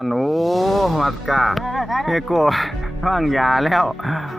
โอ้มัดกาเฮียโก้ว่างยาแล้ว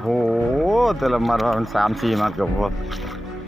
โอ้โหแต่ละมัดมันสามสี่มัดกับพวก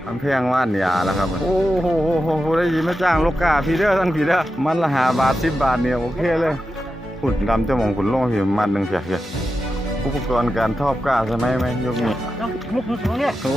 มันแพงว่านยาแล้วครับ โอ้โหได้ยินมาจ้างลูกกาพีเดอร์ทั้งพีเดอร์มันละหาบาทสิบบาทเนี่ยโอเคเลยขุดดำเจ้ามองขุนล่งพี่มัดหนึ่งเสียเสียอุปกรณ์การทอบกล้าใช่ไหมไหมยกนี้มุกสูงเนี่ยโอ้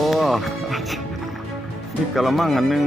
นี่กระมังอันหนึง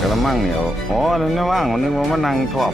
กระมังเนี่ยอ๋อนั่นนะว่างวันนึงว่ามานั่งทอบ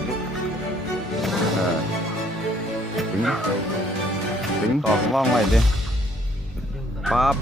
เออถึงถึงตอบว่างไว้ดิปั๊บ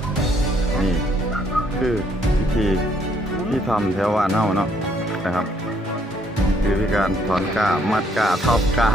นี่ คือวิธีที่ทำแถววานเฮาเนาะนะครับ คือวิธีการถอนกามัดกาทอบกา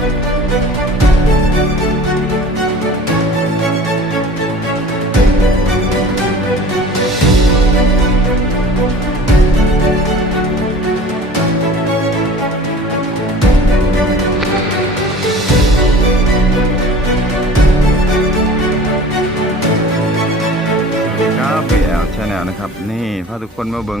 นะครับ นี่พาทุกคนมาเบิ่ง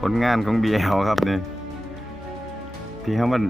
ผลงานของ BL ครับนี่ที่เขามัน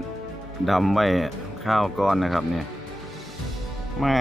ดำไว้ข้าวก้อนนะครับนี่มา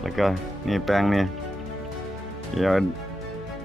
แล้วก็นี่แปลงนี่เดี๋ยว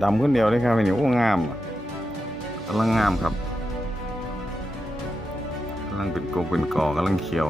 ดำคนเดียวเลยครับนี่โอ้งามอะกำลังงามครับกำลังเป็นกกเป็นกอกำลังเขียว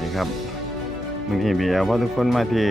นี่ครับมื่อนี้เบียร์ว่าทุกคนมาที่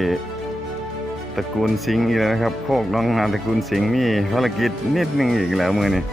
ตระกูลสิงห์อีกแล้วนะครับโคกน้องนาตระกูลสิงห์มีภารกิจนิดหนึงอีกแล้วมือนี้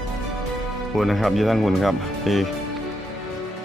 คุณนะครับยู่ทางคุณครับที่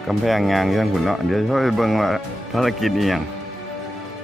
กำแพงงางอยู่ทางคุณเนาะเดี๋ยวช่วยเบิ่งว่าภารกิจอียง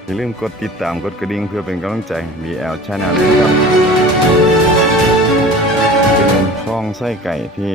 อย่าลืมกดติดตามกดกระดิ่งเพื่อเป็นกำลังใจ BL Channel ด้วยนะครับเป็นคลองไส้ไก่ที่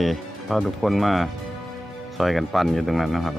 พาทุกคนมาซอยกันปั้นอยู่ตรงนั้นนะครับ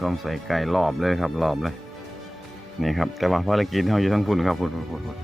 กล้องใส่ไก่รอบเลยครับรอบเลย นี่ครับ แต่ว่าภารกิจเขาอยู่ทั้งพุ่นครับพุ่นพุ่นพุ่นพุ่น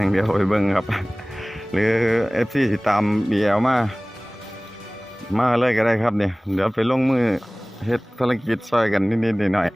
ยังเดียวไปเบิ้งครับ หรือเอฟซีติดตามบีเอลมา มาเลยก็ได้ครับเนี่ยเดี๋ยวไปลงมือเฮ็ดภารกิจซอยกันนิดๆหน่อย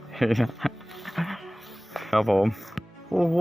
ๆครับผม โอ้โห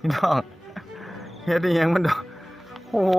พี่น้องเฮ็ดยังมันดอกโอ้โห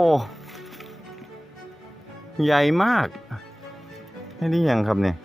ใหญ่มากให้นี่ยังครับเนี่ย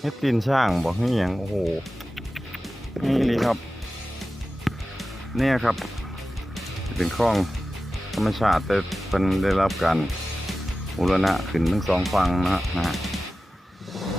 เฮ็ดตีนช่างบอกให้ยังโอ้โห นี่เลยครับ เนี่ยครับ เป็นคลองธรรมชาติแต่เป็นได้รับการบูรณะขึ้นทั้งสองฝั่งนะฮะนะฮะ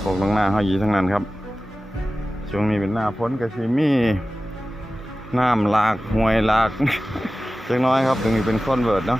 พวกลงหน้าห้อยยีทั้งนั้นครับ ช่วงนี้เป็นหน้าฝนกระสีมีน้ำหลากห่วยหลากเล็กน้อยครับ ตรงนี้เป็นคอนเวิร์ตเนาะ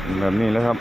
เป็นแบบนี้แล้วครับ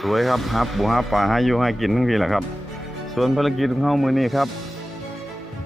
สวยครับหาปูหาปลาหาอยู่หากินทั้งทีแหละครับ ส่วนภารกิจของเฮามือนี้ครับ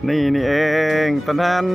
นี่นี่เองตะนัน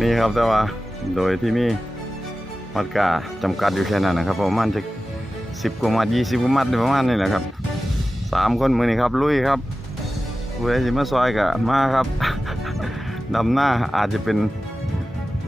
นี่ครับแต่ว่าโดยที่มีมัดกาจำกัดอยู่แค่นั้นนะครับประมาณจะสิบกว่ามัดยี่สิบกว่ามัดประมาณนี้แหละครับสามคนมือนี้ครับ ลุยครับผู้ใดสิมาซอยกะมาครับดำหน้าอาจจะเป็น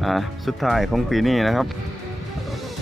อ่าสุดท้ายของปีนี้นะครับ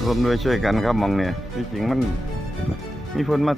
ร่วมด้วยช่วยกันครับมองเนี่ยที่จริงมัน มีคนมา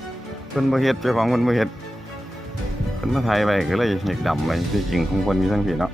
คนบ่เฮ็ดเจ้าของคนบ่เฮ็ดคนมาไทยไปก็เลยอยากดำไปที่จริงของคนมีทั้งที่เนาะ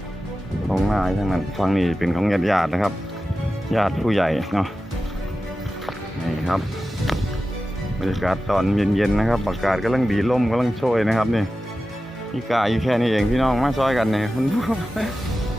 ของน้าทั้งนั้นฟังนี่เป็นของญาติญาตินะครับญาติผู้ใหญ่เนาะนี่ครับบรรยากาศตอนเย็นๆนะครับอากาศกำลังดีลมกำลังโชยนะครับนี่มีกาอยู่แค่นี้เองพี่น้องมาซอยกันเนี่ยมัน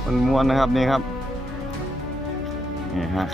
มันมวนนะครับนี่ครับนี่ฮะ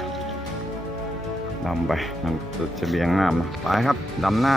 ดำไปนั่นจุดเฉบียงน้ำนะไปครับดำหน้า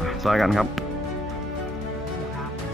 อะซอยกันครับ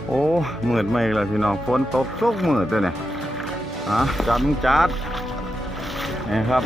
โอ้มืดไม่เลยพี่น้องฝนตกชุกมืดด้วยเนี่ยอะจัดมึงจัดนี่ครับ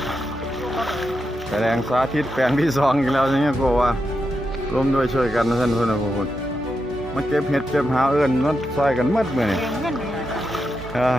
แสดงสาธิตแปลงที่สองอีกแล้วอย่างเงี้ยก็ว่า ร่วมด้วยช่วยกันนะท่านผู้ชมทุกคนมาเก็บเห็ดเก็บหาเอิญมาซอยกันหมัดมือนี่เองเงินเลยอ่า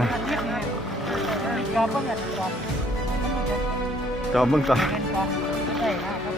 จอบเพิ่งจอบจอมมึงต่อเงินจอบไม่ได้นะครับ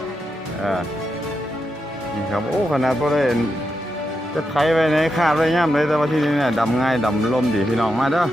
อ่านี่ครับ โอ้ขนาดพอได้จะไถไปในคาดไว้ย่ำเลยแต่ว่าที่นี่เนี่ยดำง่ายดำลมดีพี่น้องมาเด้อ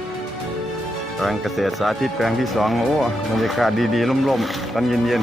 แปลงเกษตรสาธิตแปลงที่สองโอ้บรรยากาศดีๆลมๆตอนเย็น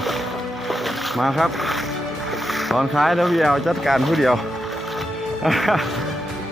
ๆ มาครับตอนขายแล้วพี่เอาจัดการผู้เดียว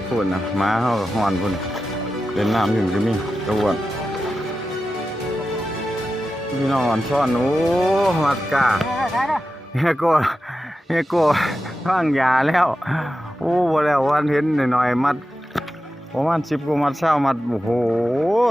พูดนะมาเขากับฮอนพุ่นเล่นน้ำถึงจะมีกระวน พี่น้องอ่อนซ่อนโอ้มัดกาเฮียโก้เฮียโก้ว่างยาแล้ว โอ้บ่แล้ววันเห็นหน่อยๆมัดประมาณสิบกว่ามัดเช้ามัดโอ้โห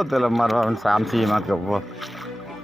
แต่ละมัดว่ามันสามสี่มัดเกับว่า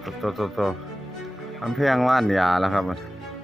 โตโตโตมันแพงว่านยาแล้วครับ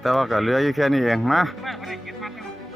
แต่ว่าก็เหลืออยู่แค่นี้เองมา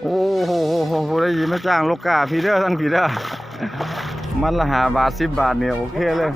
โอ้โหโหโหผู้ได้ยินมาจ้างลูกกาพีเดอร์ทั้งพีเดอร์มัดละหาบาทสิบบาทเนี่ยโอเคเลย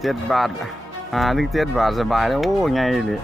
เจ็ดบาท หาถึงเจ็ดบาทสบายแล้วโอ้ไงนี่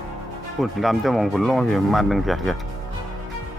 พุ่นดำเจ้ามองผุนลงพี่มันหนึ่งเพียเพีย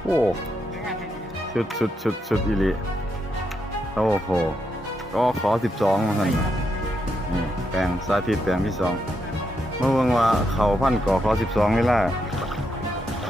โอ้สุดสุดสุดสุดอีลีโอ้โหก็ขอสิบสองมาท่านนี่แปลงสาธิตแปลงที่สองเมื่อวันว่าเขาพันก่อขอสิบสองเวลา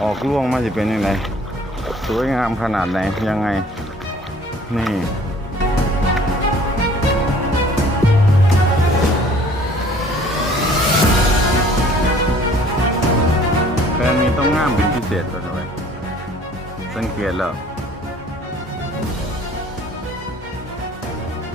ออกล่วงมาจะเป็นยังไงสวยงามขนาดไหนยังไงนี่ ษก่อนเอาไว้สังเกตแล้ว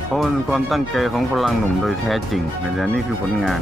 เพราะมันความตั้งใจของพลังหนุ่มโดยแท้จริงแต่นี่คือผลงาน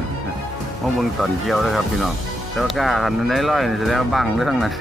มาเบิ่งตอนเกี่ยวนะครับพี่น้องแต่ว่ากล้ากันในร้อยนี่แสดงว่าบังด้ทั้งนั้น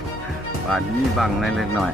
บาดนี้บังในเล็กน้อย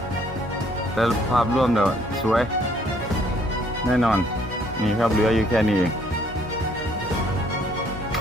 แต่ภาพรวมเดี๋ยวสวย แน่นอน นี่ครับเหลืออยู่แค่นี้เอง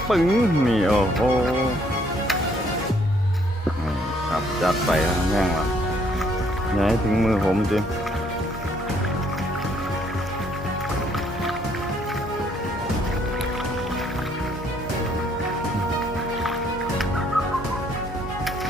ปึ้งนี่โอ้โห จัดไปแล้วแม่งว่ะอย่าให้ถึงมือผมจริง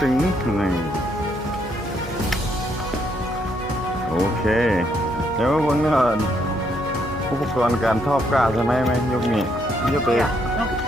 ถึงหนึ่งโอเค เดี๋ยวบนเงินอุปกรณ์การทอบกล้าใช่ไหมไหมยุคนี้ยุคเป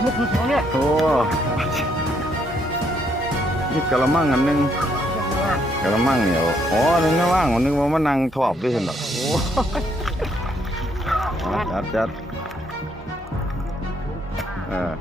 มุกมือสองเนี่ยโอ้นี่กะละมังอันหนึง กะละมังเหนี่ยอ๋อนึกว่างวันนึงว่ามานั่งทอบด้วยเห็นหรอโอ้เอจัดจัดเออ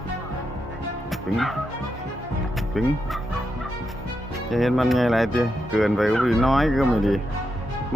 ถึงถึงจะเห็นมันไงไรเตี้ยเกินไปก็ไม่ดีน้อยก็ไม่ดี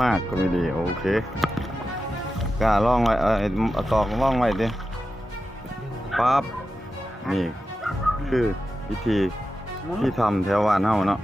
มากก็ไม่ดี โอเคกล้าล่องไว้เออตอกล่องไว้เตี้ยปั๊บนี่คือวิธีที่ทำแถวบ้านเฮาเนาะ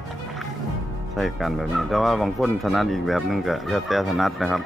ใช่กันแบบนี้ แต่ว่าบางคนถนัดอีกแบบหนึงก็แล้วแต่ถนัดนะครับ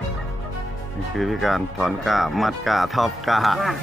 นี่คือวิธีการถอนก้ามัดก้าทอบก้าว่าง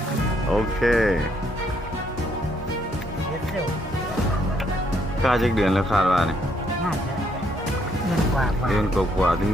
โอเคเฮ็ดเร็วก้าจักเดือนแล้วคาดว่าเนี่ยน่าจะเงินกว่าว่าเดือนกว่าๆถึง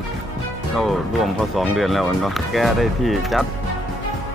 เข้าร่วมเข้าสองเดือนแล้วมันก็แก้ได้ที่จัด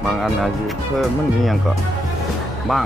บางอันอาจจะเพิ่มมันนี่ยังก็บ้าง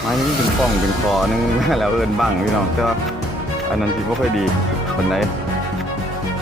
ไม้นี้เป็นป้องเป็นคอนึงแล้วเอินบ้างพี่น้องแต่ว่าอันนั้นที่ไม่ค่อยดี คนไหน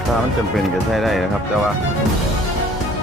ถ้ามันจำเป็นก็ใช้ได้นะครับ แต่ว่า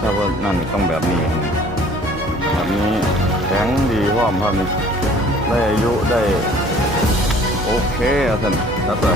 ถ้าว่านั่นต้องแบบนี้แบบนี้แข็งดีพร้อมครับนี่ได้อายุได้ โอเคอะท่านแล้วแต่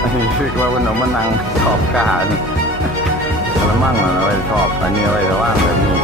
อันนี้คือว่าวันน้มานั่งขอบกาเนี่ยกระมังมันเอาไว้ชอบอันนี้อาไว้จะว่างแบบนี้